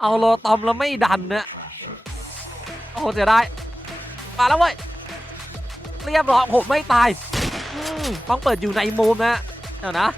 เอาโลตอมแล้วไม่ดันนะโอ้เสียดายมาแล้วเว้ยเรียบร้อยผมไม่ตายต้องเปิดอยู่ในมุมนะเดี๋ยวนะ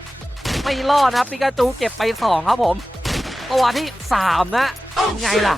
ไม่รอดนะปิกาจูเก็บไป 2 ครับผมตัวที่ 3 นะยังไงล่ะ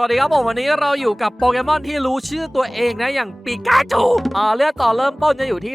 สวัสดีครับผมวันนี้เราอยู่กับโปเกมอนที่รู้ชื่อตัวเองนะอย่างปิกาจูอ่าเลือดต่อเริ่มต้นจะอยู่ที่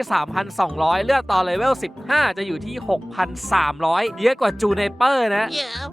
3,200 เลือดต่อเลเวล 15 จะอยู่ที่ 6,300 เยอะกว่าจูเนเปอร์นะ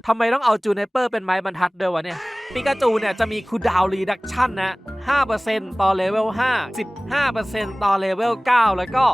ทำไมต้องเอาจูเนเปอร์เป็นไม้บรรทัดด้วยวะเนี่ยปิกาจูเนี่ยจะมีคูลดาวน์รีดักชันนะ 5%ต่อเลเวล 5 15%ต่อเลเวล 9 แล้วก็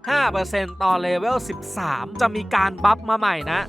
25%ต่อเลเวล 13 จะมีการบัฟมาใหม่นะ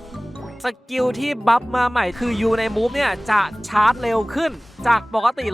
สกิลที่บัฟมาใหม่คือยูในมูฟเนี่ยจะชาร์จเร็วขึ้น จากปกติ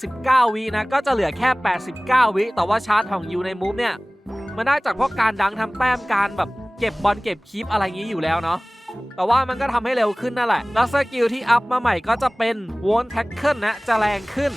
139 วินะ ก็จะเหลือแค่ 89 วิ แต่ว่าชาร์จของยูในมูฟเนี่ย มันได้จากพวกการดังทำแต้มการแบบเก็บบอลเก็บคีปอะไรงี้อยู่แล้วเนาะแต่ว่ามันก็ทำให้เร็วขึ้นนั่นแหละ แล้วสกิลที่อัพมาใหม่ก็จะเป็นวอนแท็กเกิลนะ จะแรงขึ้น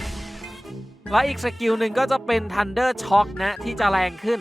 และอีกสกิลหนึ่งก็จะเป็น Thunder Shock นะที่จะแรงขึ้น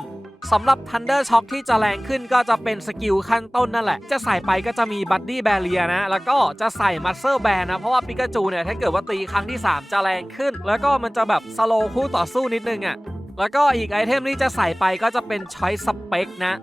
สำหรับ Thunder Shock ที่จะแรงขึ้นก็จะเป็นสกิลขั้นต้นนั่นแหละ จะใส่ไปก็จะมี Buddy Barrier นะ แล้วก็จะใส่ Muscle Band นะ เพราะว่าปิกาจูเนี่ย ถ้าเกิดว่าตีครั้งที่ 3 จะแรงขึ้น แล้วก็มันจะแบบสโลคู่ต่อสู้นิดนึงอะ่ะแล้วก็อีกไอเทมที่จะใส่ไปก็จะเป็น Choice Spec นะ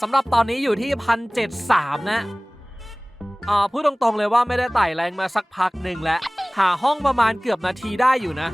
สำหรับตอนนี้อยู่ที่1,073นะอ่าพูดตรงๆเลยว่าไม่ได้ไต่แรงมาสักพักหนึ่งแล้วหาห้องประมาณเกือบนาทีได้อยู่นะ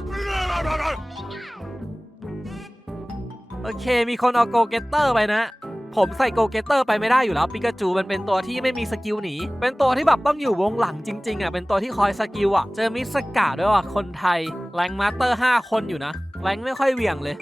โอเค มีคนเอาโกเกตเตอร์ไปนะ ผมใส่โกเกตเตอร์ไปไม่ได้อยู่แล้วปิกาจูมันเป็นตัวที่ไม่มีสกิลหนี เป็นตัวที่แบบต้องอยู่วงหลังจริงๆอะ เป็นตัวที่คอยสกิลอะ เจอมิสกาด้วยว่ะ คนไทย แรงมาสเตอร์ 5 คนอยู่นะ แรงไม่ค่อยเหวี่ยงเลย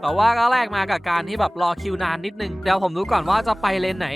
แต่ว่าก็แลกมากับการที่แบบรอคิวนานนิดนึง เดี๋ยวผมรู้ก่อนว่าจะไปเลนไหน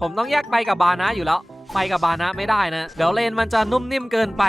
ผมต้องแยกไปกับบานะอยู่แล้ว ไปกับบานะไม่ได้นะ เดี๋ยวเลนมันจะนุ่มนิ่มเกินไป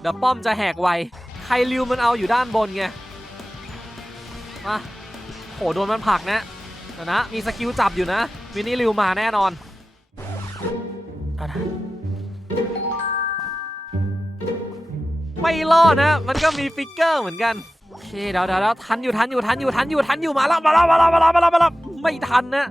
เดี๋ยวป้อมจะแหกไว ใครริวมันเอาอยู่ด้านบนไง มา โหโดนมันผลักนะเดี๋ยวนะ มีสกิลจับอยู่นะวินนี่ริวมาแน่นอนเอานะไม่รอดนะ มันก็มีฟิกเกอร์เหมือนกัน โอเคเดี๋ยวเดี๋ยวเดี๋ยวทันอยู่ทันอยู่ทันอยู่ทันอยู่ทันอยู่มาแล้วมาแล้วมาแล้วมาแล้วมาแล้วมาแล้วไม่ทันนะ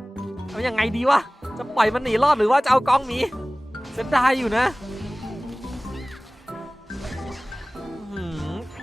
เอายังไงดีวะ จะปล่อยมันหนีรอดหรือว่าจะเอากองหนีเสียดายอยู่นะ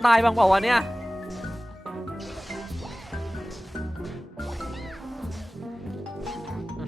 ตายบางบอกว่าเนี่ย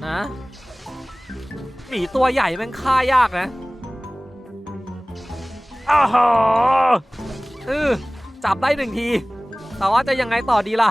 นะหมีตัวใหญ่แม่งฆ่ายากนะอ้าวโหเออจับได้หนึ่งที แต่ว่าจะยังไงต่อดีล่ะ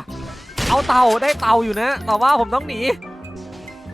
เอาเต่าได้เต่าอยู่นะ แต่ว่าผมต้องหนี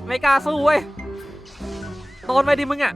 ไม่กล้าสู้เว้ย โดนไปดิมึงอะ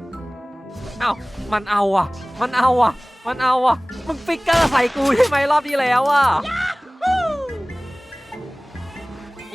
เอ้า มันเอาอะ มันเอาอะ มันเอาอะ มึงฟิกเกอร์ใส่กูใช่ไหมรอบที่แล้วอะ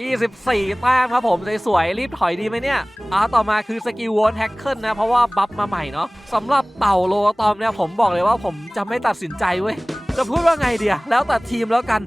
24 แต้มครับผมสวยๆรีบถอยดีไหมเนี่ยอ่าต่อมาคือสกิลวอนแท็กเกิลนะ เพราะว่าบัฟมาใหม่เนาะสำหรับเต่าโลตอมเนี่ยผมบอกเลยว่าผมจะไม่ตัดสินใจเว้ยจะพูดว่าไงเดียแล้วแต่ทีมแล้วกัน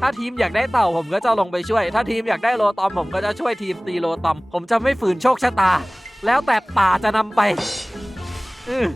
ถ้าทีมอยากได้เต่าผมก็จะลงไปช่วย ถ้าทีมอยากได้โลตอมผมก็จะช่วยทีมตีโลตอม ผมจะไม่ฝืนโชคชะตา แล้วแต่ป่าจะนำไปอือ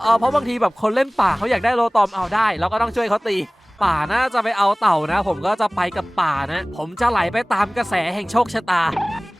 เออเพราะบางทีแบบคนเล่นป่าเขาอยากได้โลตอมเอาได้ แล้วก็ต้องช่วยเขาตี ป่าน่าจะไปเอาเต่านะ ผมก็จะไปกับป่านะ ผมจะไหลไปตามกระแสแห่งโชคชะตา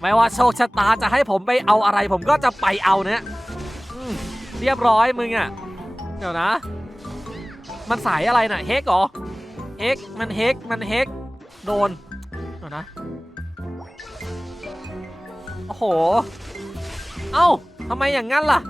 ไม่ว่าโชคชะตาจะให้ผมไปเอาอะไร ผมก็จะไปเอานะเรียบร้อยมึงอะ่ะ เดี๋ยวนะ มันสายอะไรน่ะเฮกเหรอเฮกมันเฮกมันเฮกโดนเดี๋ยวนะ โอ้โห เอ้าทำไมอย่างงั้นล่ะ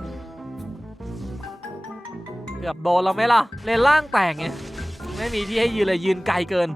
เกือบโดนแล้วไหมล่ะ เลนล่างแตกไง ไม่มีที่ให้ยืนเลยยืนไกลเกิน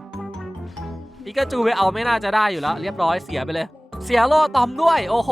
ปิกาจูไปเอาไม่น่าจะได้อยู่แล้ว เรียบร้อยเสียไปเลย เสียโลตอมด้วย โอ้โห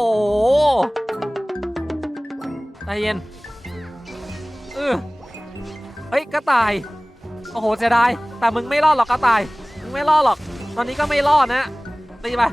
ใจเย็นเออเฮ้ยกระต่าย โอ้โหเสียดายแต่มึงไม่รอดหรอกกระต่าย มึงไม่รอดหรอก ตอนนี้ก็ไม่รอดนะตีไป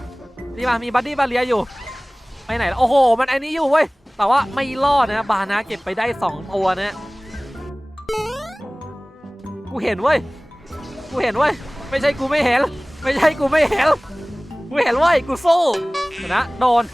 ตีมามีบัดดี้บาเลียอยู่ ไปไหนโอ้โห มันไอ้นี้อยู่เว้ย แต่ว่าไม่รอดนะ บานะเก็บไปได้ 2 ตัวนะ กูเห็นเว้ย กูเห็นเว้ยไม่ใช่กูไม่เห็น ไม่ใช่กูไม่เห็น กูเห็นเว้ยกูสู้นะโดน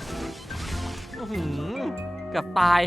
เกือบตาย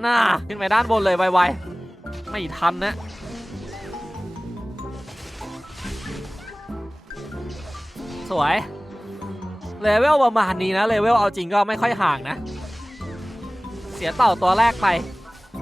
หน้าขึ้นไปด้านบนเลยไวๆไม่ทันนะสวยเลเวลประมาณนี้นะเลเวลเอาจริงก็ไม่ค่อยห่างนะ เสียเต่าตัวแรกไป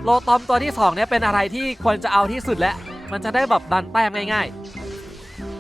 โลตอมตัวที่สองเนี่ยเป็นอะไรที่ควรจะเอาที่สุดแล้วมันจะได้แบบดันแต้มง่ายๆ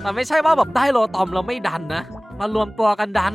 แต่ไม่ใช่ว่าแบบได้โลตอมแล้วไม่ดันนะมารวมตัวกันดัน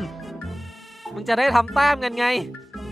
มึงจะได้ทำแต้มกันไง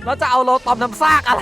แล้วจะเอาโลตอมทำซากอะไร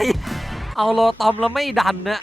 เอาโลตอมแล้วไม่ดันนะ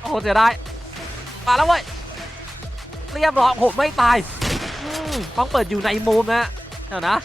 โอ้โหเสียดายมาแล้วเว้ยเรียบร้อยผมไม่ตายต้องเปิดอยู่ในมุมนะเดี๋ยวนะ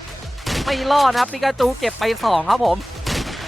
ไม่รอดนะปิกาจูเก็บไป 2 ครับผม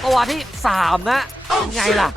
ตัวที่ 3 นะไงล่ะ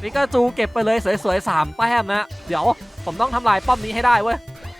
ปิกาจูเก็บไปเลยสวยๆ3แต้มนะ เดี๋ยว ผมต้องทำลายป้อมนี้ให้ได้เว้ย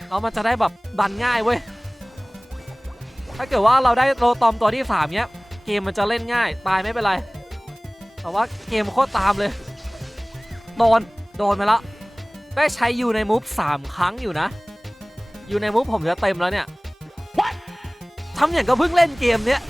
แล้วมันจะได้แบบดันง่ายเว้ยถ้าเกิดว่าเราได้โรตอมตัวที่3เนี้ยเกมมันจะเล่นง่าย ตายไม่เป็นไร แต่ว่าเกมโคตรตามเลย โดน โดนไปแล้วได้ใช้อยู่ในมูฟ3ครั้งอยู่นะ อยู่ในมูฟผมจะเต็มแล้วเนี่ยทำอย่างก็เพิ่งเล่นเกมเนี้ย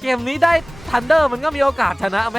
เกมนี้ได้ทันเดอร์มันก็มีโอกาสชนะไหม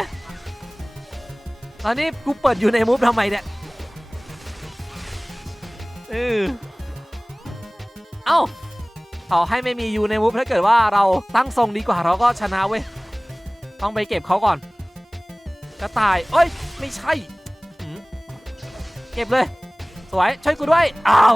ตอนนี้กูเปิดอยู่ในมูฟทำไมเนี่ย เออเอ้าต่อให้ไม่มียูในมูฟถ้าเกิดว่าเราตั้งทรงดีกว่าเราก็ชนะเว้ย ต้องไปเก็บเขาก่อน กระต่ายเอ้ย ไม่ใช่ เก็บเลย สวย ช่วยกูด้วย อ้าว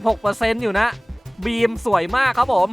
86%อยู่นะ บีมสวยมากครับผม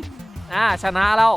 อ่า ชนะแล้ว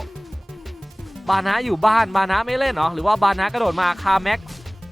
บานะอยู่บ้าน บานะไม่เล่นเหรอ หรือว่าบานะกระโดดมาคาแม็ก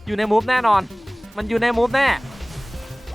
อยู่ในมูฟแน่นอน มันอยู่ในมูฟแน่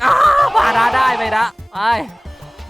อ้า วบานะได้ไปนะไป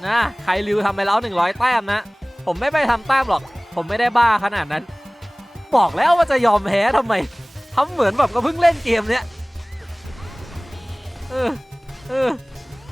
นะใครริวทำไปแล้ว 100 แต้มนะ ผมไม่ไปทำแต้มหรอก ผมไม่ได้บ้าขนาดนั้น บอกแล้วว่าจะยอมแพ้ทำไมทำเหมือนแบบก็เพิ่งเล่นเกมเนี้ยเออเออ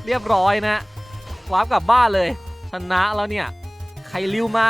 เรียบร้อยนะวาร์ปกลับบ้านเลย ชนะแล้วเนี่ย ใครริวมา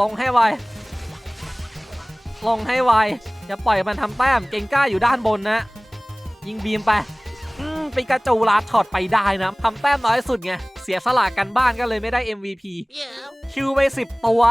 ลงให้ไว ลงให้ไว อย่าปล่อยมันทำแต้ม เก่งกล้าอยู่ด้านบนนะ ยิงบีมไป ปิกาจูลาดช็อตไปได้นะทำแต้มน้อยสุดไง เสียสละกันบ้านก็เลยไม่ได้ MVP คิวไป 10 ตัว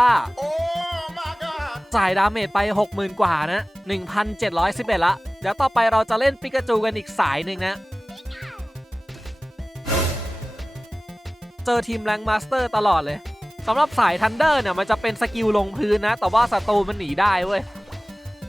จ่ายดาเมจไป 60,000 กว่านะ 1,711 ละ เดี๋ยวต่อไปเราจะเล่นปิกาจูกันอีกสายหนึ่งนะ เจอทีมแรงมาสเตอร์ตลอดเลยสำหรับสายทันเดอร์เนี่ยมันจะเป็นสกิลลงพื้นนะ แต่ว่าศัตรูมันหนีได้เว้ย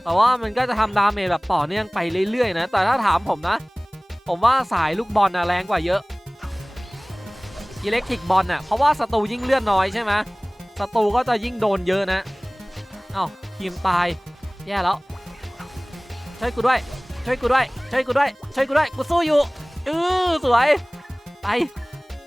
แต่ว่ามันก็จะทำดาเมจแบบต่อเนื่องไปเรื่อยๆนะ แต่ถ้าถามผมนะ ผมว่าสายลูกบอลนะแรงกว่าเยอะอิเล็กทริกบอลน่ะเพราะว่าศัตรูยิ่งเลื่อนน้อยใช่ไหมศัตรูก็จะยิ่งโดนเยอะนะเอ้าทีมตายแย่แล้วช่วยกูด้วยช่วยกูด้วยช่วยกูด้วยช่วยกูด้วยกูสู้อยู่อือสวยไป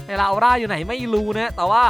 เวลาเอาร่าอยู่ไหนไม่รู้นะแต่ว่า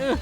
อือ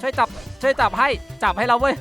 ช่วยจับช่วยจับให้จับให้เราเว้ย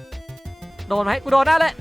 โดนไหมกูโดนได้เลย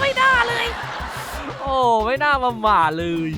ไม่น่าเลย โอ้ไม่น่ามาหมาเลย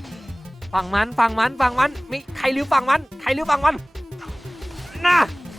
ฝั่งมันฝั่งมันฝั่งมันมีใครริ้วฝั่งมันใครริ้วฝั่งมันน่ะ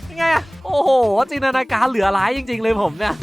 ยังไงอะโอ้โหจินตนาการเหลือร้ายจริง ๆ เลยผมเนี่ย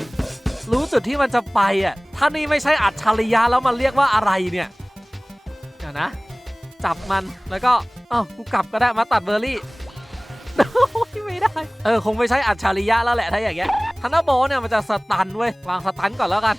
รู้จุดที่มันจะไปอะถ้านี่ไม่ใช่อัจฉริยะแล้วมันเรียกว่าอะไรเนี่ยเดี๋ยวนะ จับมันแล้วก็เอ้ากูกลับก็ได้มาตัดเบอร์รี่ไม่ได้ เออ คงไม่ใช่อัจฉริยะแล้วแหละถ้าอย่างเงี้ยทันนาโบเนี่ยมันจะสตันเว้ยวางสตันก่อนแล้วกัน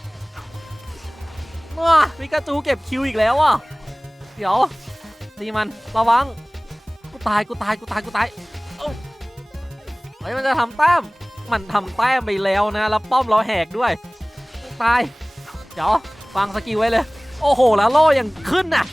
ว้ามิกาจูเก็บคิวอีกแล้วอะ เดี๋ยวตีมันระวัง กูตายกูตายกูตายกูตายเฮ้ยมันจะทำแต้ม มันทำแต้มไปแล้วนะแล้วป้อมเราแหกด้วย ตาย เดี๋ยววางสกิลไว้เลย โอ้โหแล้วโล่ยังขึ้นน่ะ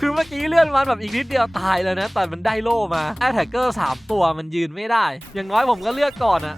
คือเมื่อกี้เลื่อนมันแบบอีกนิดเดียวตายเลยนะ แต่มันได้โล่มาแอตแทกเกอร์สามตัวมันยืนไม่ได้ อย่างน้อยผมก็เลือกก่อนนะ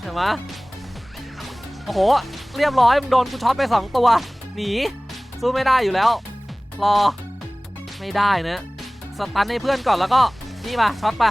ใช่ไหม โอ้โห เรียบร้อยมันโดนกูช็อตไปสองตัว หนี สู้ไม่ได้อยู่แล้ว รอ ไม่ได้นะสตันให้เพื่อนก่อนแล้วก็ นี่มาช็อตไป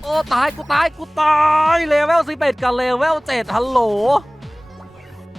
โอ้ ตาย กูตาย กูตายเลเวล11กับเลเวล7ฮัลโหล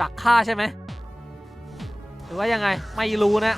ดักฆ่าใช่ไหมหรือว่ายังไงไม่รู้นะ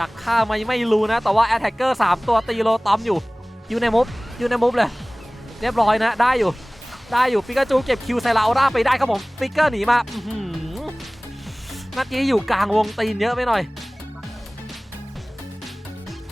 ดักฆ่าไม่ไม่รู้นะ แต่ว่าแอตแทกเกอร์3ตัวตีโลตอมอยู่ อยู่ในมุฟอยู่ในมุฟเลย เรียบร้อยนะ ได้อยู่ ได้อยู่ปิกาจูเก็บคิวไซราออร่าไปได้ครับผมปิกเกอร์หนีมาอื้อหือเมื่อกี้อยู่กลางวงตีนเยอะไปหน่อย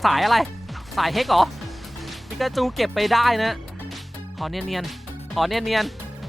สายอะไร สายเฮกเหรอปิกาจูเก็บไปได้นะ ขอเนียนๆ ขอเนียน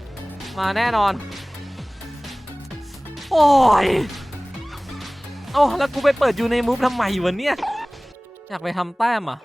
ๆ มาแน่นอน โอ้ยโอ้แล้วกูไปเปิดอยู่ในมูฟทำไมวะเนี่ย อยากไปทำแต้มอะ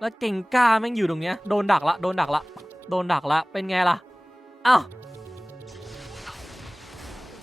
แล้วเก่งกล้าแม่งอยู่ตรงเนี้ย โดนดักละ โดนดักละ โดนดักละ เป็นไงล่ะ อ้าว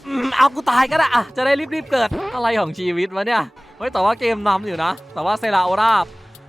อืมเอากูตายก็ได้อะจะได้รีบๆเกิดอะไรของชีวิตวะเนี่ยเฮ้ยแต่ว่าเกมนำอยู่นะ แต่ว่าเซราโอรา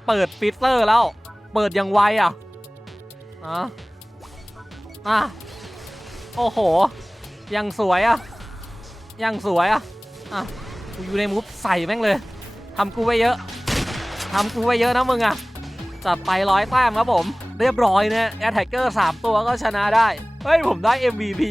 เปิดฟิตเตอร์แล้ว เปิดยังไวอะอะอะโอ้โห ยังสวยอะ ยังสวยอะอะกูอยู่ในมูฟใส่แม่งเลยทำกูไว้เยอะทำกูไว้เยอะนะมึงอะจัดไปร้อยแต้มครับผม เรียบร้อยเนี่ยแอตแทกเกอร์3ตัวก็ชนะได้ เฮ้ย ผมได้ MVP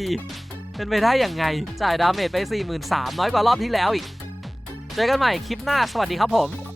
เป็นไปได้ยังไง จ่ายดาเมจไป 43,000 น้อยกว่ารอบที่แล้วอีก เจอกันใหม่คลิปหน้า สวัสดีครับผม